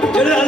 Get.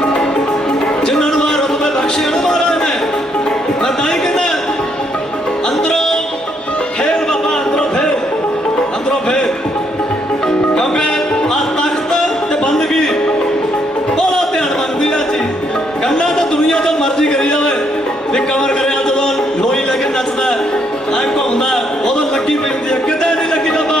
ਹੁੰਦੀ ਹੈ ਕਿਤੇ ਨਹੀਂ ਲੱਗੀ ਬਾਬਾ?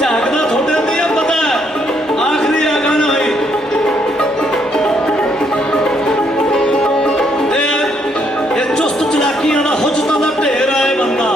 ਝਾਕਦਾ ਤੁਹਾਡੇ ਤੇ ਆ, ਪਤਾ ਆਖਰੀ ਆਗਣ ਹੋਈ। ਇਹ ਇਹ ਚੁਸਤ ਚਲਾਕੀਆਂ ਦਾ ਹੁਜਤਾਂ ਦਾ ਢੇਰ ਆਏ ਬੰਦਾ।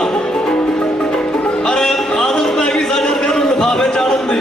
ਪਰ ਆਦਤ ਪੈ ਗਈ ਸਾਡੇ ਘਰ ਨੂੰ ਲਫਾਫੇ ਚਾੜਨ ਦੀ,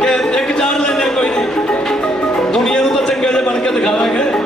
ਕਿ ਇੱਕ ਚਾੜ ਲੈਣੇ ਕੋਈ ਨਹੀਂ। ਦੁਨੀਆ ਨੂੰ ਤਾਂ ਚੰਗੇ ਜੇ ਬਣ ਕੇ ਦਿਖਾਵਾਂਗੇ।